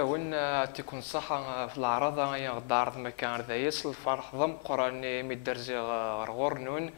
فلاون تيكون صحة في العرض يا غدار مكان ذايس الفرح ضم قراني ميدرزي غرغور نون.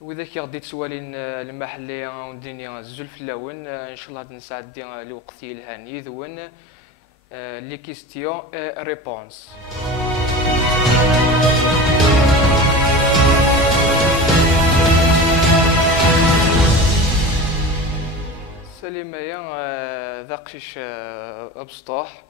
وإذا غدي توالين المحلي وديني زول فلاون إن شاء الله نساعد الوقت الهاني ذون لي كيستيون ريبونس. سليمة يا ذا قشيش بسطوح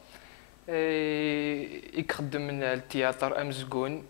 يخدم من التياتر أمزقون.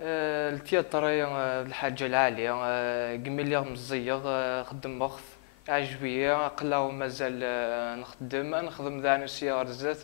التياتر الحاجة العالية. قميلي مزيغ خدم مخث عجبية قلاو مازال نخدم. نخدم ذا نسيا رزات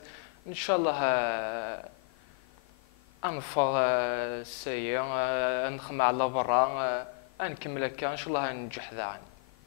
إن شاء الله أنفغ السيا نخمع على برا نكمل هكا. إن شاء الله ننجح ذا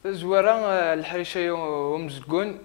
زوارا الحريشة ومزقون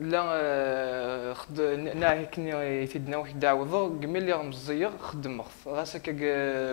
لا خد ناهي كني تيدنا واحد دعوضو قمي لي مزيغ مخف. غاسا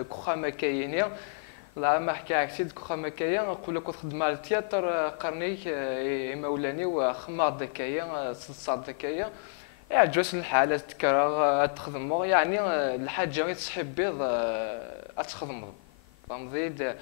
كوخا كايني لا ما حكى عكسيد كوخا ما كاين نقول لك تخدم على التياتر قرني مولاني وخما دكايا صاد دكايا يعجبس الحالة تكرا تخدمو. يعني الحاجة غير تصحيب بيض أتخدمو. فهمتي؟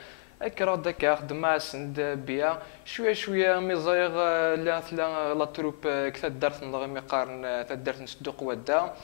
اكرا خدمة سند بيا شوية شوية مي زايغ لا ثلا لا تروب كثا دارت نغمي قارن تدارت نسدو قوادا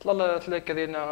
تلا تلا كذينا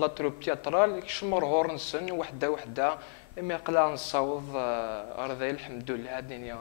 لا تروب تياترال شمر غور نسن وحدة وحدة مي قلا نصاوض رضي الحمد لله هاديني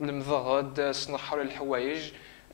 المضغد سنحر الحوايج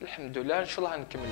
الحمد لله ان شاء الله نكمل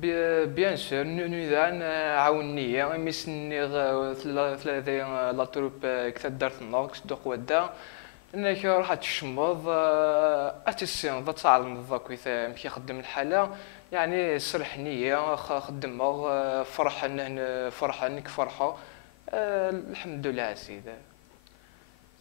بيان سور نوذان عاونية ميسني ثلاثة لا تروب كثا دارت النوك صدق ودا انك راح تشمض اتسين ذا تعلم ذا كويثا مكي خدم الحالة. يعني سرح نية خدم فرحة فرحة نك فرحة الحمد لله سيدي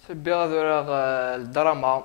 سبي غادو الدراما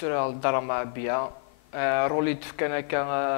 ترى الدراما بيا. آه، روليت كان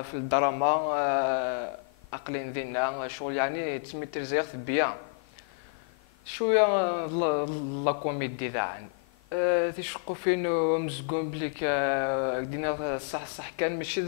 في الدراما آه، أقلين ذينا شغل يعني تسميتر زيغ بيا شوية لا كوميدي ذاعن تيشقو فين مزقون بليك دينا صح صح كان ماشي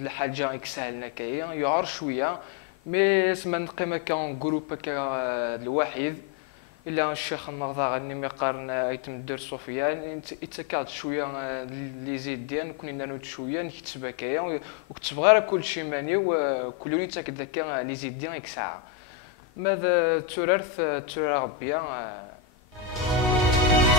الحاجة اكسالنا كاين. يعر شوية مي سما نقيم كان جروب هكا الواحد إلا الشيخ النهضه غني ميقارن ايتم الدر سفيان يتكاد شوية لي زيد ديال كنا نوت شوية نكتب هكايا وكتب غير كلشي ماني وكل يوم تاكد هكا لي زيد ديال ساعه ماذا تورارث تورار ربيا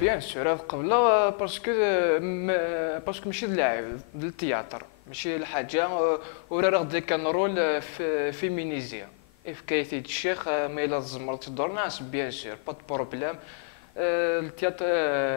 بيان سور هذا قبل باسكو باسكو ماشي اللاعب التياتر ماشي الحاجة ولا راه ديك رول فيمينيزيا إف كايتي الشيخ ما الا زمرت دور ناس بيان سور با بروبليم. التياتر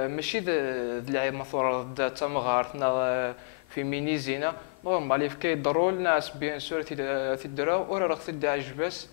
ماشي اللاعب مثلا تمغارتنا فيمينيزينا. نورمال إف كاي ضرول ناس بيان سور تيدرا ورا راه تدي عجبس.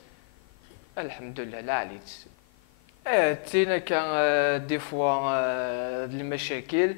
الحمد لله لا عليت آه تينا كان دي فوا المشاكل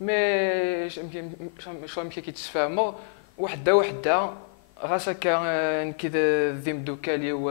مي شو يمكن كيتفاهموا وحده وحده غاسا كان كذا ذيم دوكالي و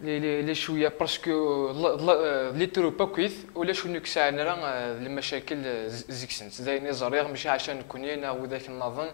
لي لي شوية باسكو لي ترو با كويث ولا شو نكسعنا المشاكل زيكسنت زي نزريغ ماشي عشان كونينا وذاك النظن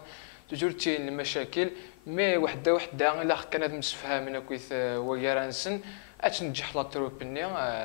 توجور تين المشاكل مي وحده وحده إلا كانت مسفهمنا كويث ويرانسن اتنجح لا تروب ني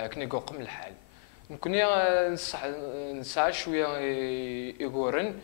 كني قوقم الحال. نكوني نسعى شوية يقورن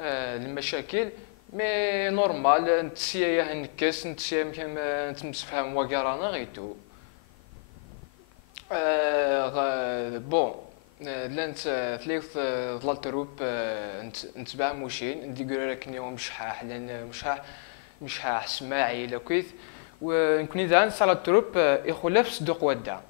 المشاكل مي نورمال نتسيا نكس نتسيا نتمسفهم وكرانا غيتو. بون لانت ثلاث ظل تروب نتبع موشين ندي قول لك نيوم مشحاح لأن مشحاح مشحاح سماعي لكويث ونكون اذا نسال التروب يخلف صدق ودا.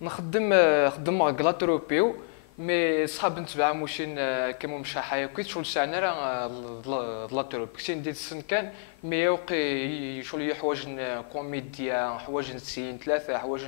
نخدم خدم غلا تروبيو مي صحاب نتبع موشين كمو مشا حيا كويت. شغل ساعنا راه لا تروب كنت ندير السن كان مي يوقي شغل يحواج كوميديا حواج نسين ثلاثة حواج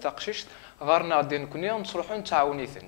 تقشيش. غارنا غادي نكوني نصلحو نتعاونيثن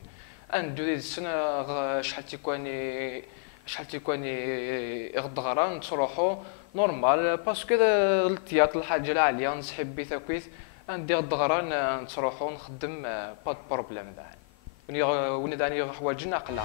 اندو ديال السنة شحال تيكواني شحال تيكواني غد غران نصلحو. نورمال باسكو التياتر الحاجة العالية نسحب بي تاكويت ندير الدغران نتروحو نخدم با بروبليم داعي وني داني حوايج نقلا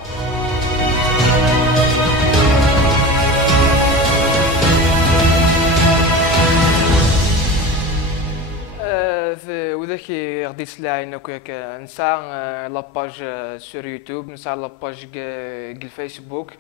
وذاك غادي تسلاعينا كويك نسعى لاباج سور يوتيوب نسعى لاباج الفيسبوك.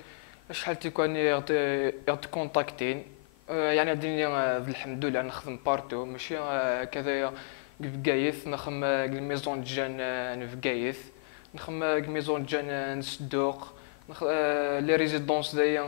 شحال تيكون يغد كونتاكتين يعني الدنيا الحمد لله نخدم بارتو ماشي كذا في بقايث نخم الميزون جان في بقايث نخم الميزون جان نسدوق لي ريزيدونس دايا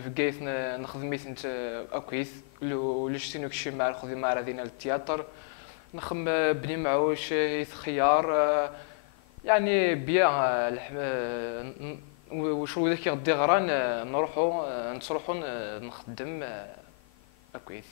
في بقايث نخدم مثل اكويث لو شتينو كشي مع خذي مع دينا التياتر نخم بني معوش يتخيار يعني بيا وشو ذاك غدي غران نروحو نتروحو نخدم كويس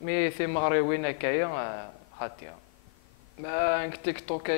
مي في مغربين هكايا خاطية. ما تيك توك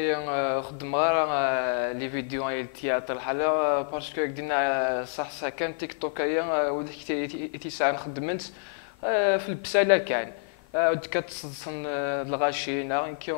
خدم غير لي فيديو ديال التياتر. حالا باسكو قدينا صح كان تيك توك وديك تيساع خدمت في البسالة كان ود كتصن الغاشينا كي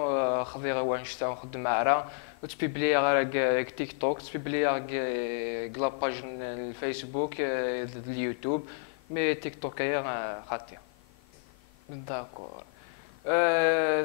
خذي غوان شتا نخدم معرا وتبيبلي غير تيك توك تبيبلي غير لاباج الفيسبوك اليوتيوب. مي تيك توك هي خاطيه داكور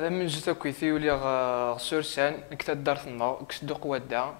ذا من جيت كويثي ولي سور سان كتا دارتنا كسدو قوادا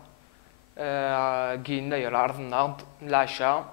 كينا يرى عرض النهض العشاء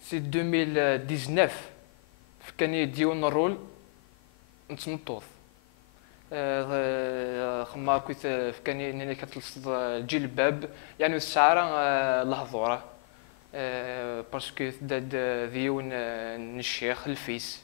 سي 2019 كان يديون الرول نتنطوط خما كنت كان انني كتلصد الجلباب يعني السعرة لهضورة. باسكو داد ديون الشيخ الفيس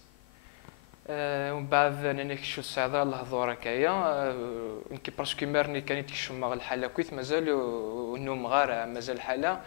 ومن بعد انني كشو السعاده لهضوره كايا انكي باسكو مارني كانت كشو الحاله كويت مازال النوم غار مازال الحاله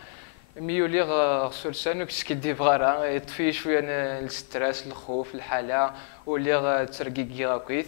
ميولي غسول لسانو كسكي بغارا يطفي شوية الستريس الخوف الحاله ولي ترقيقي غاكويت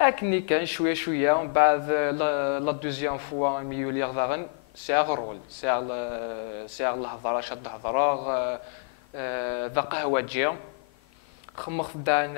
اكني كان شوية شوية من بعد لا دوزيام فوا ميولي غداغن ساغ رول ساغ ساغ الهضرة شاد الهضرة ذا قهوة تجي خمخ دان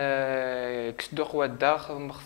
كسدوق ودا خمخ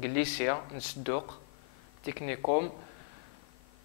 جليسيا نسدوق تكنيكوم.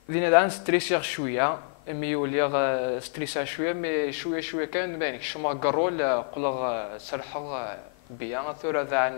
دينا دان ستريسيغ شوية ميولي ستريسا شوية مي شوية شوية كان باين شما قرول قلغ سرحغ بيا. ثورة ذا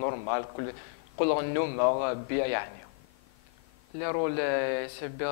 نورمال كل قلغ النوم بيا يعني. لي رول سبي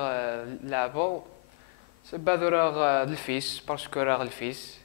لعبو سبا ذورا الفيس باسكو راه الفيس.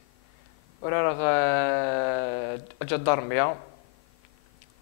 ورا راه جدارميا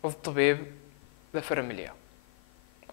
والطبيب ذا فرمليا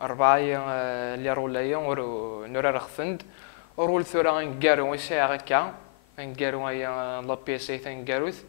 أربعة اللي رولايا نورا رخفند رول ثورا نقارو يساع هكا نقارو هيا لا بيسي تنقاروث.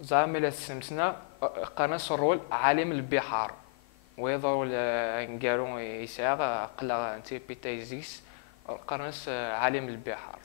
زعما لا سمسنا قناص رول عالم البحار. ويضرو نقارو يساع قلا انتي بيتايزيس قناص عالم البحار.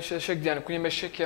شاك ديال كل ماشي كي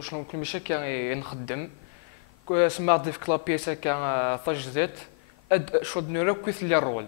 شنو كل ماشي كي نخدم سمعت في كلا بيسا كان طجزت أد شود نورا كويث لي رول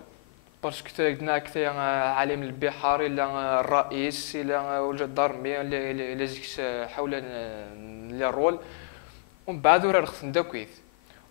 باسكو قلنا كثير عالم البحار إلى الرئيس إلى وجد مي لي زيكس حول الرول. ومن بعد ورا رخص نداكويت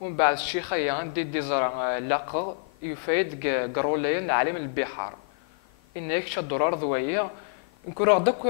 ومن بعد الشيخ هي عندي دي زرع لاق يفيد قرولين عالم البحار. انك شدور ضويه نكون راه داك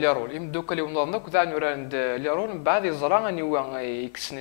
لي رول يمدوك اللي ونظنك ذا نورا عند لي رول من بعد يزرع اني هو يكسن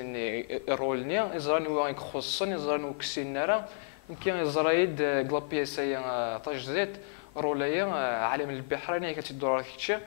الرول ني يزرع هو يخصني يزرع هو كسين نرا يمكن زرايد قلابياسيا تجزيت رولايا عالم البحرين كتدور كتشي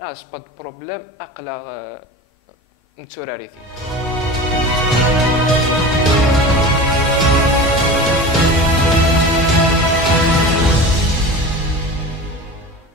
ناس باد بروبليم اقلا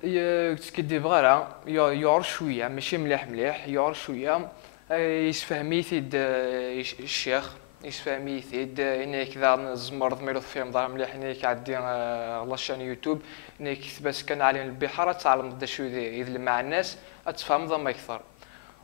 نتوراريثي كدي بغارا يور شوية ماشي مليح مليح يور شوية يسفهميثي الشيخ يسفامي ثيد انك كذا زمر ضميرو في مضار مليح انك عدي آه، لاشان يوتيوب انك بس كان على البحر تعلم ضد شو يذل مع الناس أتفهم ضم أكثر.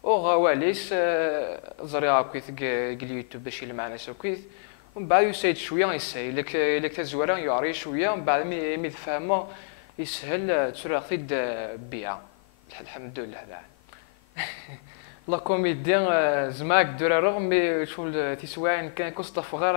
آه، زريا كويث اليوتيوب باش مع الناس كويث ومن بعد يسايد شوية يساي لك لك تزورا يعري شوية ومن بعد مي تفهمو يسهل تسرع ثيد بيع. الحمد لله لا كوميدي زماك درارو مي شغل تيسواين كان كوسطف غير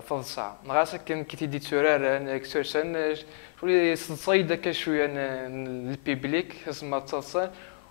فضصع نغاسا كان كي تيدي تسورار اكسوسن شغل صيدا كا شوية البيبليك اسمها تصل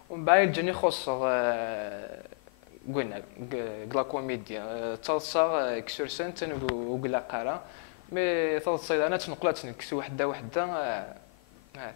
ومن بعد جاني خص قلنا كلا كوميديا تصا اكسوسن وقلا قارا. مي تصيد أنا تنقلات نكسو وحدة وحدة هذا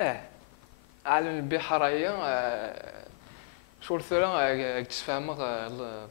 آه عالم البحرية شغل ثرا تفهم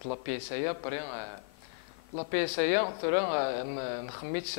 لا بيسايا بري لا بيسايا ثرا نخميت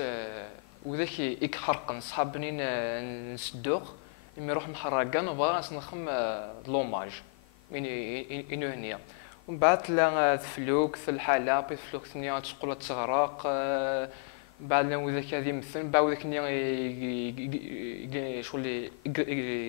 وذاك يكحرقن صحابني نسدوغ إمي روح محرقان وبغا نخم لوماج. من إنو هنيا. ومن بعد لا تفلوك في الحالة بيفلوك ثنيا تقول تغرق بعد لأن وذاك هذه مثل بعد وذاك نيا شغل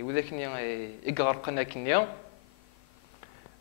وذاك نيا يغرقنا كنيا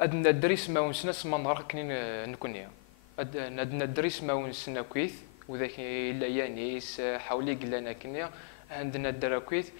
أدنا الدريس ما ونسنا سما نغرق كنين نكونيا أدنا الدريس ما ونسنا كويث وذاك إلا يانيس حولي قلنا كنيا عندنا الدرا كويث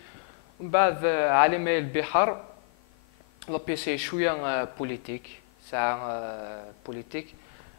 من بعد عالم البحر لا بيسي شوية بوليتيك. ساعة بوليتيك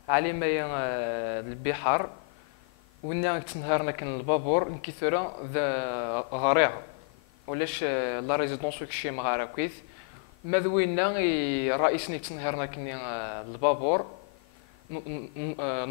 عالم البحر. ونا تنهارنا كان البابور. نكثرا ذا غريع. ولاش لا ريزيدونس كشي مغارا كويث ماذوينا رئيسني تنهارنا كني البابور.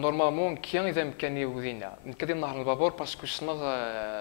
نورمالمون كيان اذا مكاني وذينا نكدي نهار البابور باسكو صنغ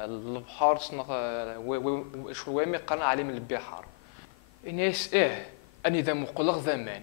البحر صنغ شو مي قرن علي من البحر انيس إيه أني ذا مقلغ زمان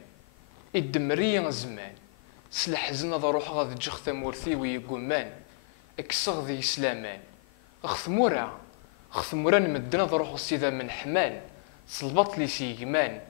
الدمرية زمان سلحزنا ذا روح غاد جخ ثمورثي ويقومان اكسغ ذي سلامان غثمورا غثمورا نمدنا ضروح السيدة من حمان صلبط لي سيجمان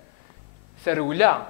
ثرولا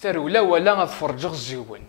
ثرولا ولا غفرجغ زيون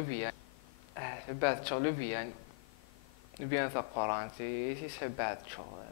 بيان بعد شغل بيان بيان ذا القرآن تي تيسحب بعد شغل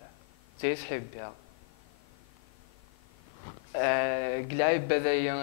تيسحب بها قلايب بذايا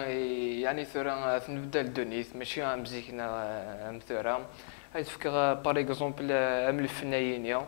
يعني ثورا نبدا الدنيث ماشي مزيكنا مثورا هاي تفكر بار اكزومبل ام الفنايين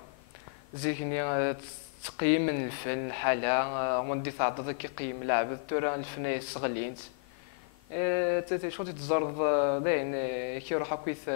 زيكني تقييم الفن حالة وندي تعطى كيقيم العبد تورا الفناي الصغلينت تي شو تتزرد داين كي يروح كويث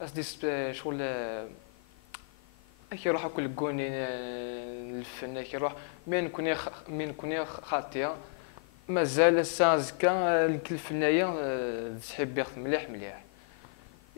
اس ديس شغل كي يروح كل كوني الفن كي يروح من كوني من كوني خاطيه مازال السازكا الفنايه تحب ياخذ مليح مليح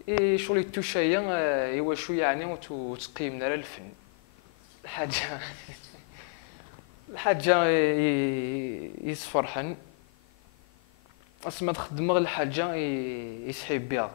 اي شغل التوشايا هو شو يعني وتقيم على الفن الحاجة الحاجة يصفرحن اسما تخدم الحاجة يسحب بها.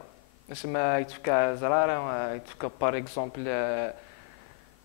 اسما يتفكا زرارة يتفكا بار اكزومبل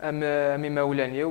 ام أمي مولاني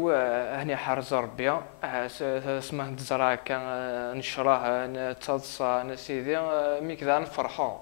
هني حارز ربي. اسما تزرع كان نشراه نتصدصا نسيدي مي كذا نفرحو.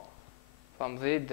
فهمتي؟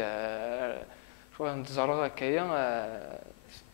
شو نتزرع كيا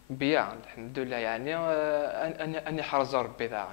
بيا الحمد لله. يعني أني حارز ربي ذا.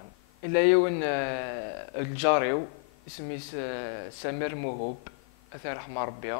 إلا يون الجاريو سميس سمير موهوب اثار رحمة ربي.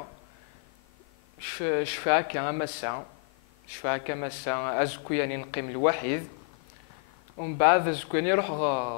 شفاك مسا شفاك مسا أزكو يعني نقيم الوحيد. ومن بعد أزكو يعني روح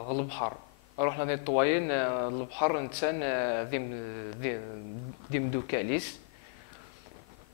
البحر رحنا ذي طواين البحر نتسان ذيم ذيم دوكاليس.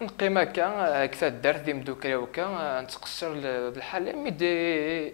نقيم هكا كثا دار ذيم دوكالي وكا نتقصر الحال. اميد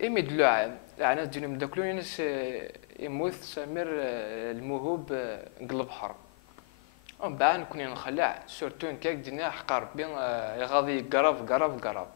إميد لعاب يعني دينو مداكلون ناس يموت سمير آه، الموهوب آه، قلب حرب ومن بعد نكون نخلع سورتو كاك دينا حق ربي آه، غادي قرب قرب. قرب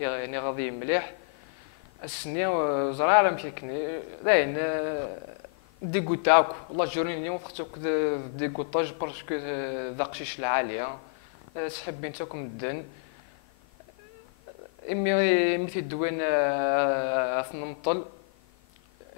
يعني غادي مليح. السنية زرع على مشاكني داين ديكو تاعك والله جوريني اليوم فختك ديكو طاج باسكو ذا قشيش العالية. سحب بنتكم الدن. إمي إمي تدوين اثنمطل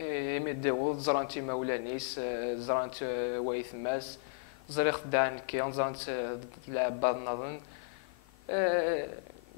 يمد وض زرانتي مولانيس زرانت ويثماس زريخ دان كيان زرانت العباد نظن.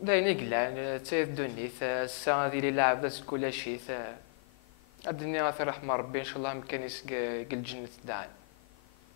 داين يقلان تايد دونيث الساعة ذي اللي لعب كل شيء الدنيا في رحمة ربي إن شاء الله مكان يسق الجنة داعي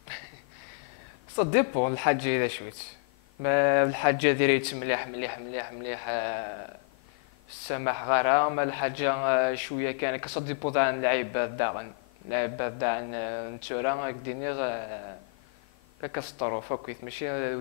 صديبو الحاجة إذا شويت. ما الحاجة ديريت مليح مليح مليح مليح آه، السماح غارة ما الحاجة آه، شوية كان كصديبو ذا لعيب داغن لعيب ذا نتورا كديني كاكا فوكيت ماشي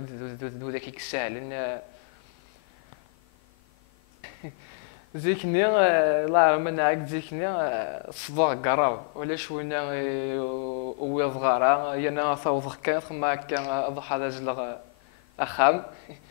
ذاك يكسالن زيكني لا من عاك زيكني صداع قراب ولا شوينا ويض غارا يانا ثوض كان ثم كان اضحى هذا زلغ أخام.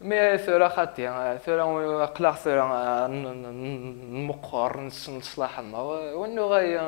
مي ثورة خاطي ثورة قلاق ثورة نمقر نصلح وانو غاي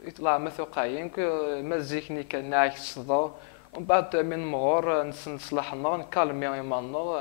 يطلع مثوقاين ما زيكني كان ناعك صداع ومن بعد من مغور نصلح نكالمي يمانو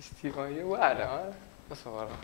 استوائية واعرة مصورة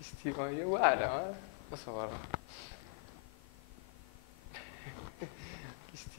استوائية واعرة مصورة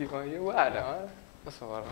استوائية واعرة مصورة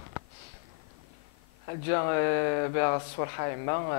حاجة بها الصور حايمة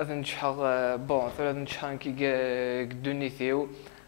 اذا نجحها بون ثلاث نجحها كي قدوني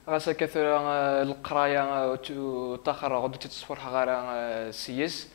غاسا كثر القراية وتخرج تتصفر غير سيس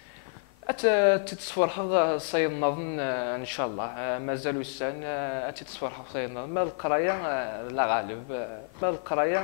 تتصفر صيد نظن ان شاء الله مازال وسان تتصفر صيد نظن ما القرايه لا غالب ما القرايه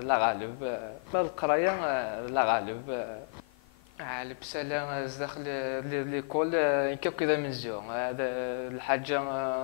لا غالب ما القرايه لا غالب على بسالة داخل ليكول كيف كذا من زيو هذا الحاجة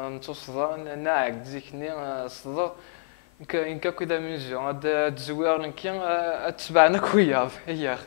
نتصدى ناعك تزيكني صدى إن كذا من زيو هذا تزوير نكين تتبعنا كويا هي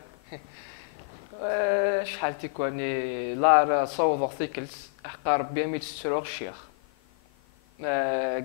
شحال تيكوني لا صوض ثيكلز حقا ربي مي تستروغ الشيخ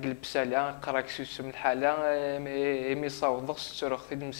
قلب سالا قراك سوس من الحالة مي صوض ستروغ ثيد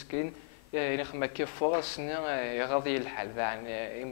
مسكين يعني كيف سنة يغضي الحال يعني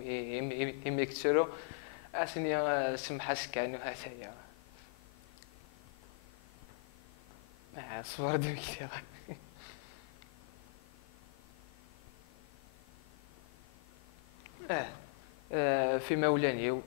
إمي كترو أسني سمحة سكان وهاتايا صور دو كتير آه, آه، في مولانيو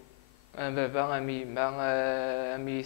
بابا أمي ما أمي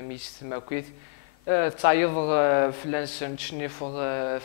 أمي آه، تعيض آه، فلانس نتشنيف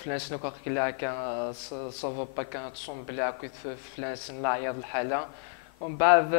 فلانس نوكا كلا كان صوفو با كان تصوم بلا كويت فلانس نعيض الحالة. ومن بعد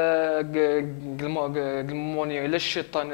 قلموني لا الشيطان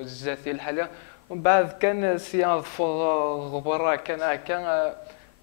الزاتي الحالة. ومن بعد كان سيان فوق غبرة كان كان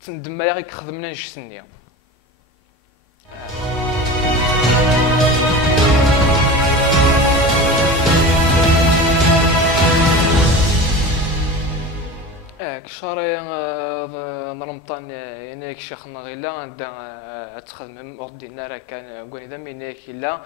تندم يغيك خدمنا نجسني شهري نرمطان يناك شيخ نغيلا عندها تخدم اوردينار كان قولي ذا ميناك إلا.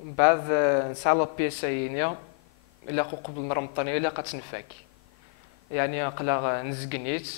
من بعد نسعى لا بيسا ينيا إلا قبل نرمطان إلا قتنفاك يعني أقلا نزقنيت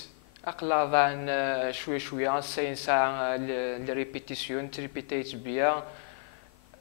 أقلا ذان شوية شوية ساين ساعة لريبيتيسيون تريبيتيت بيا.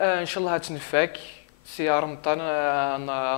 إن شاء الله هتنفاك سي رمضان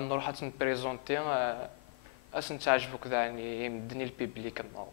نروح تنبريزونتي اسن تعجبك ذاني يمدني البيبليك النو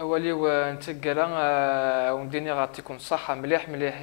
أولي ونتقرا آه، ومديني غاتيكون صحة مليح مليح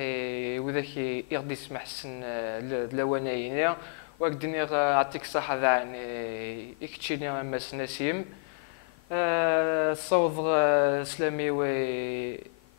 وذاك يغدي يسمح سن لواناينيا وقدني غاتيك صحة ذاني يكتشيني ماس نسيم. آه، سلامي و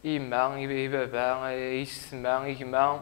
إيما بابا يسمع يجمع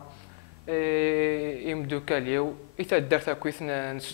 يمدو كاليو إذا درت كويث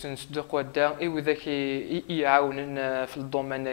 نصدق ودا إيو ذاك يعاونن في الدومين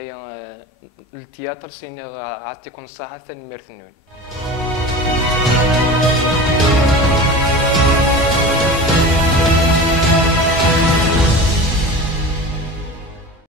التياتر سين عطيكم الصحة ثاني ميرثنون